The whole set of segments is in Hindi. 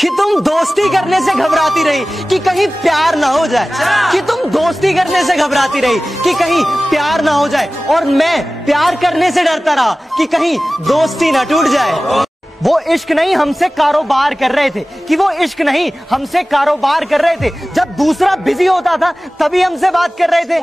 कि तुम दोस्ती करने से घबराती रही कि कहीं प्यार ना हो जाए। कि तुम दोस्ती करने से घबराती रही कि कहीं प्यार ना हो जाए। और मैं प्यार करने से डरता रहा कि कहीं दोस्ती ना टूट जाए। वो इश्क नहीं हमसे कारोबार कर रहे थे कि वो इश्क नहीं हमसे कारोबार कर रहे थे। जब दूसरा बिज़ी होता था तभी हमसे बात कर रहे थे।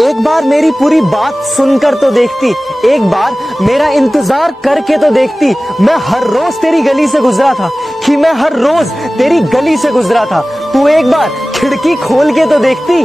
एक बार मेरी पूरी बात सुनकर तो देखती, एक बार मेरा इंतज़ार करके तो देखती, मैं हर रोज तेरी गली से गुजरा था, कि मैं हर रोज तेरी गली से गुजरा था, तू एक बार खिड़की खोल के तो देखती।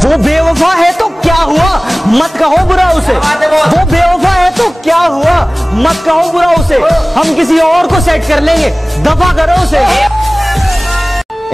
वो बेवफा है तो क्या हुआ? मत कहो बुरा उसे। वो बेवफा है तो क्या हुआ? मत कहो बुरा उसे। हम किसी और को सेट कर लेंगे। दफ़ा करो उसे।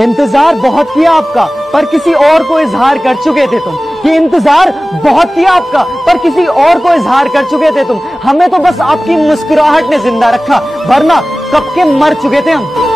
इंतज़ार बहुत किया आपका। पर किसी और को इजहार कर चुके थे तुम। कि इंतज़ार बहुत किया आपका, पर किसी और को इजहार कर चुके थे तुम। हमें तो बस आपकी मुस्कुराहट ने ज़िंदा रखा, वरना कब के मर चुके थे हम?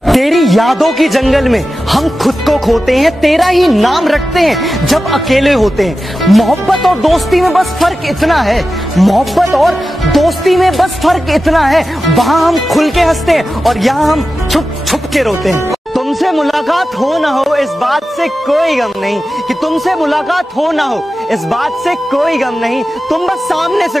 तेरी यादों की जंगल में हम खुद को खोते हैं, तेरा ही नाम रखते हैं जब अकेले होते हैं। मोहब्बत और दोस्ती में बस फ़र्क इतना है, मोहब्बत और दोस्ती में बस फ़र्क इतना है। वहाँ हम खुल के हँसते हैं और यहाँ हम छुप छुप के रोते हैं। तुमसे मुलाकात हो ना हो, इस बात से कोई गम नहीं कि तुमसे मुलाकात हो ना हो, इस बात से कोई गम नहीं। तुम बस सामने से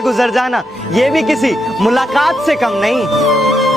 गुजर जाना, ये भी किसी मुलाकात से कम नहीं।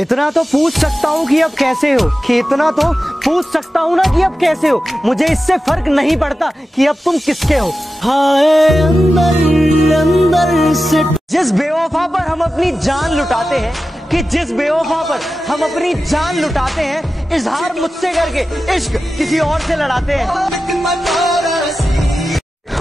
इतना तो पूछ सकता हूँ कि अब कैसे हो कि इतना तो पूछ सकता हूँ ना कि अब कैसे हो। मुझे इससे फ़र्क नहीं पड़ता कि अब तुम किसके हो। हाय अंदर अंदर से जिस बेवफा पर हम अपनी जान लुटाते हैं कि जिस बेवफा पर हम अपनी जान लुटाते हैं इजहार मुझसे करके इश्क किसी और से लड़ाते हैं।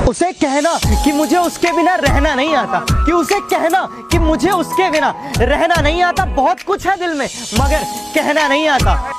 उसे कहना कि मुझे उसके बिना रहना नहीं आता। कि उसे कहना कि मुझे उसके बिना रहना नहीं आता। बहुत कुछ है दिल में, मगर कहना नहीं आता।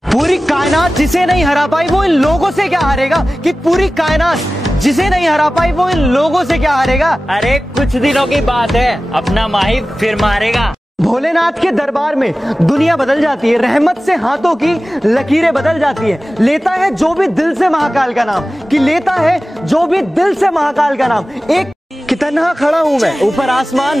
पूरी कायनात जिसे नहीं हरा पाई, वो इन लोगों से क्या हारेगा? कि पूरी कायनात जिसे नहीं हरा पाई, वो इन लोगों से क्या हारेगा? अरे, कुछ दिनों की बात है। अपना माही फिर मारेगा। भोलेनाथ के दरबार में दुनिया बदल जाती है, रहमत से हाथों की लकीरें बदल जाती है। लेता है जो भी दिल से महाकाल का नाम, कि लेता है जो भी दिल से महाकाल का नाम। एक कितना खड़ा हूँ मैं, ऊपर आसमान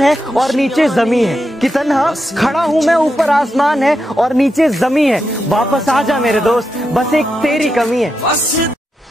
है और नीचे जमी है। कितना खड़ा हूँ मैं, ऊपर आसमान है और नीचे जमी है। वापस आ जा मेरे दोस्त, बस एक तेरी कमी है।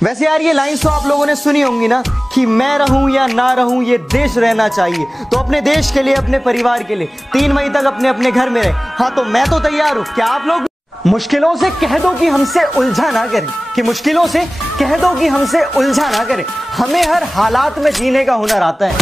वैसे यार, ये लाइन तो आप लोगों ने सुनी होंगी ना कि मैं रहूँ या ना रहूँ, ये देश रहना चाहिए। तो अपने देश के लिए, अपने परिवार के लिए। तीन मई तक अपने अपने घर में रहे। हाँ तो मैं तो तैयार हूँ। क्या आप लोग मुश्किलों से कह दो कि हमसे उलझा ना करें? कि मुश्किलों से कह दो कि हमसे उलझा ना करें? हमें हर हालात में जीने का हुनर आता है।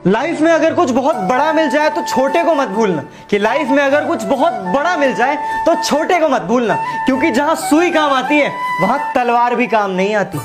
लाइफ में अगर कुछ बहुत बड़ा मिल जाए तो छोटे को मत भूलना। कि लाइफ में अगर कुछ बहुत बड़ा मिल जाए तो छोटे को मत भूलना। क्योंकि जहाँ सुई काम आती है, वहाँ तलवार भी काम नहीं आती।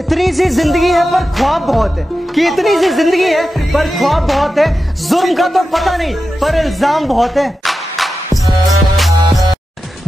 इतनी सी ज़िंदगी है पर ख्वाब बहुत है। कि इतनी सी ज़िंदगी है पर ख्वाब बहुत है। जुर्म का तो पता नहीं, पर इल्ज़ाम बहुत है।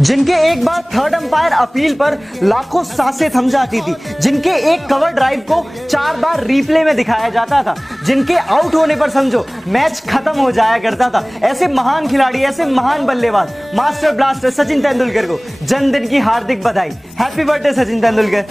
जिनके एक बार थर्ड अंपायर अपील पर लाखों साँसें थम जाती थी, जिनके एक कवर ड्राइव को चार बार रिप्ले में दिखाया जाता था, जिनके आउट होने पर समझो मैच खत्म हो जाया करता था। ऐसे महान खिलाड़ी, ऐसे महान बल्लेबाज मास्टर ब्लास्टर सचिन तेंदुलकर को जन्मदिन की हार्दिक बधाई। Happy birthday Sachin Tendulkar.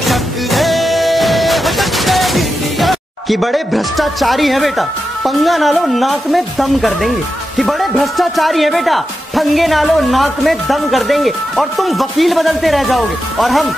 कि बड़े भ्रष्टाचारी है बेटा, पंगा ना लो, नाक में दम कर देंगे। कि बड़े भ्रष्टाचारी है बेटा पंगे ना लो नाक में दम कर देंगे और तुम वकील बदलते रह जाओगे। और हम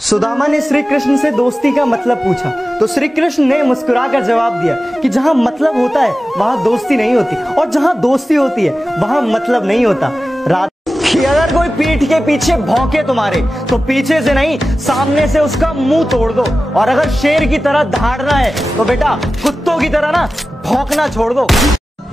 सुदामा ने श्री कृष्ण से दोस्ती का मतलब पूछा तो श्री कृष्ण ने मुस्कुराकर जवाब दिया कि जहाँ मतलब होता है, वहाँ दोस्ती नहीं होती। और जहाँ दोस्ती होती है, वहाँ मतलब नहीं होता। रात कि अगर कोई पीठ के पीछे भौंके तुम्हारे तो पीछे से नहीं, सामने से उसका मुँह तोड़ दो। और अगर शेर की तरह धाड़ना है तो बेटा, कुत्तों की तरह ना, भौंकना छोड़ दो।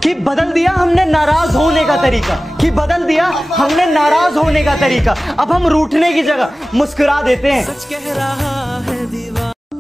कि बदल दिया हमने नाराज़ होने का तरीका कि बदल दिया हमने नाराज़ होने का तरीका। अब हम रूठने की जगह मुस्कुरा देते हैं।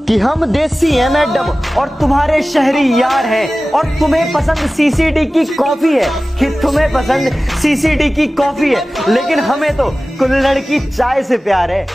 कि हम देसी हैं मैडम और तुम्हारे शहरी यार हैं और तुम्हें पसंद सीसीडी की कॉफ़ी है कि तुम्हें पसंद सीसीडी की कॉफ़ी है। लेकिन हमें तो कुल्लड़ की चाय से प्यार है।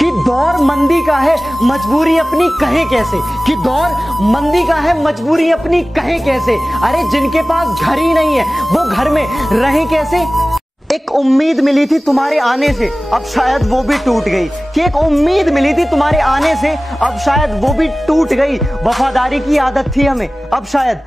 कि दौर मंदी का है, मजबूरी अपनी कहे कैसे? कि दौर मंदी का है, मजबूरी अपनी कहे कैसे? अरे, जिनके पास घर ही नहीं है, वो घर में रहे कैसे? एक उम्मीद मिली थी तुम्हारे आने से, अब शायद वो भी टूट गई। कि एक उम्मीद मिली थी तुम्हारे आने से, अब शायद वो भी टूट गई। वफादारी की आदत थी हमें, अब शायद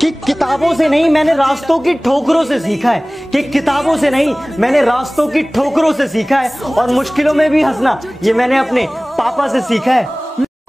कि किताबों से नहीं, मैंने रास्तों की ठोकरों से सीखा है। कि किताबों से नहीं, मैंने रास्तों की ठोकरों से सीखा है। और मुश्किलों में भी हंसना, ये मैंने अपने पापा से सीखा है।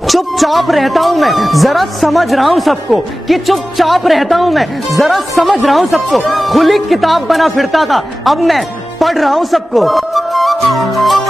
चुपचाप रहता हूँ मैं, जरा समझ रहा हूँ सबको कि चुपचाप रहता हूँ मैं, जरा समझ रहा हूँ सबको। खुली किताब बना फिरता था, अब मैं पढ़ रहा हूँ सबको।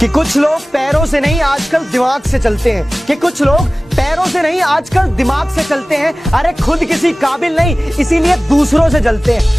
कि कुछ लोग पैरों से नहीं आजकल दिमाग से चलते हैं, कि कुछ लोग पैरों से नहीं आजकल दिमाग से चलते हैं। अरे खुद किसी काबिल नहीं, इसीलिए दूसरों से जलते हैं।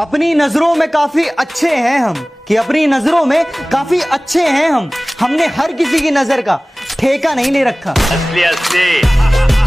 अपनी नज़रों में काफ़ी अच्छे हैं हम, कि अपनी नज़रों में काफ़ी अच्छे हैं हम। हमने हर किसी की नज़र का ठेका नहीं ले रखा। असली असली।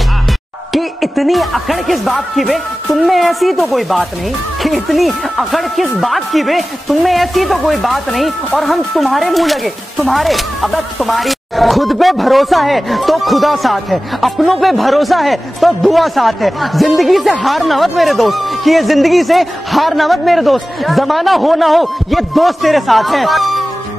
कि इतनी अकड़ किस बात की बे? तुम में ऐसी तो कोई बात नहीं कि इतनी अकड़ किस बात की बे? तुम में ऐसी तो कोई बात नहीं और हम तुम्हारे मुँह लगे। तुम्हारे अब तुम्हारी खुद पे भरोसा है तो खुदा साथ है। अपनों पे भरोसा है तो दुआ साथ है। ज़िंदगी से हार ना मत मेरे दोस्त, कि ये ज़िंदगी से हार ना मत मेरे दोस्त। जमाना हो ना हो, ये दोस्त तेरे साथ है।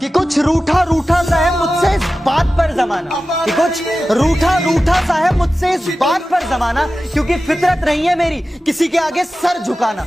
कि कुछ रूठा रूठा सा है मुझसे बात पर जमाना। कि कुछ रूठा रूठा सा है मुझसे इस बात पर जमाना, क्योंकि फितरत नहीं है मेरी, किसी के आगे सर झुकाना।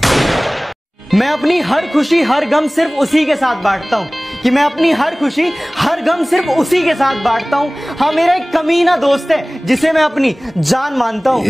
मैं अपनी हर खुशी, हर गम सिर्फ़ उसी के साथ बांटता हूँ। कि मैं अपनी हर खुशी, हर गम सिर्फ़ उसी के साथ बांटता हूँ। हाँ मेरा एक कमीना दोस्त है, जिसे मैं अपनी जान मानता हूँ।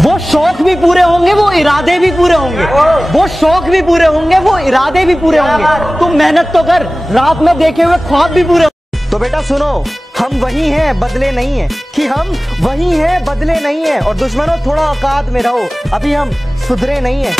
वो शौक भी पूरे होंगे वो इरादे भी पूरे होंगे। वो शौक भी पूरे होंगे वो इरादे भी पूरे होंगे। तुम मेहनत तो कर रात में देखे हुए ख्वाब भी पूरे तो बेटा सुनो हम वही हैं बदले नहीं हैं। कि हम वही हैं बदले नहीं हैं। और दुश्मनों थोड़ा औकात में रहो अभी हम सुधरे नहीं हैं।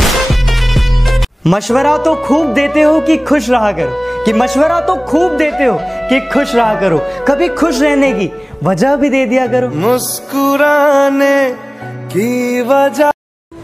मशवरा तो खूब देते हो कि खुश रहा करो। कि मशवरा तो खूब देते हो कि खुश रहा करो। कभी खुश रहने की वजह भी दे दिया करो। मुस्कुराने की वजह।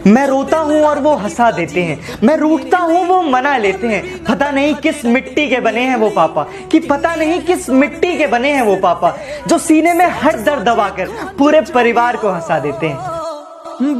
मैं रोता हूँ और वो हंसा देते हैं। मैं रूठता हूँ वो मना लेते हैं। पता नहीं किस मिट्टी के बने हैं वो पापा। कि पता नहीं किस मिट्टी के बने हैं वो पापा। जो सीने में हर दर्द दबाकर पूरे परिवार को हंसा देते हैं।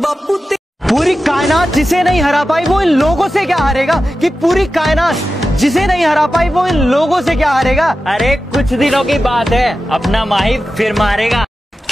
बापू पूरी कायनात जिसे नहीं हरा पाई वो इन लोगों से क्या हारेगा? कि पूरी कायनात जिसे नहीं हरा पाई वो इन लोगों से क्या हारेगा? अरे कुछ दिनों की बात है। अपना माही फिर मारेगा।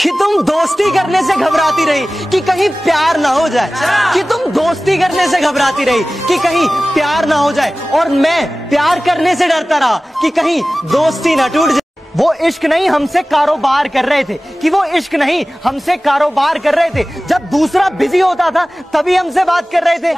कि तुम दोस्ती करने से घबराती रही, कि कहीं प्यार ना हो जाए। कि तुम दोस्ती करने से घबराती रही, कि कहीं प्यार ना हो जाए। और मैं प्यार करने से डरता रहा, कि कहीं दोस्ती ना टूट जाए। वो इश्क नहीं हमसे कारोबार कर रहे थे, कि वो इश्क नहीं हमसे कारोबार कर रहे थे। जब दूसरा बिज़ी होता था, तभी हमसे बात कर रहे थे।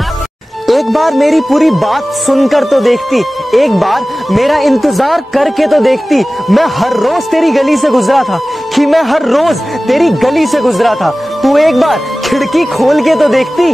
एक बार मेरी पूरी बात सुनकर तो देखती, एक बार मेरा इंतज़ार करके तो देखती, मैं हर रोज तेरी गली से गुजरा था, कि मैं हर रोज तेरी गली से गुजरा था, तू एक बार खिड़की खोल के तो देखती।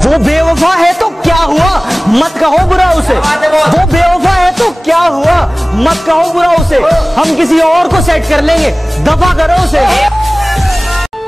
वो बेवफा है तो क्या हुआ? मत कहो बुरा उसे। वो बेवफा है तो क्या हुआ? मत कहो बुरा उसे। हम किसी और को सेट कर लेंगे। दफ़ा करो उसे।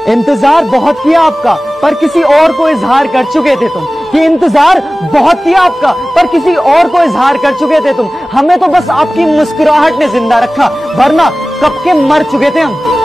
इंतज़ार बहुत किया आपका, पर किसी और को इजहार कर चुके थे तुम। कि इंतज़ार बहुत किया आपका, पर किसी और को इजहार कर चुके थे तुम। हमें तो बस आपकी मुस्कुराहट ने ज़िंदा रखा, वरना कब के मर चुके थे हम?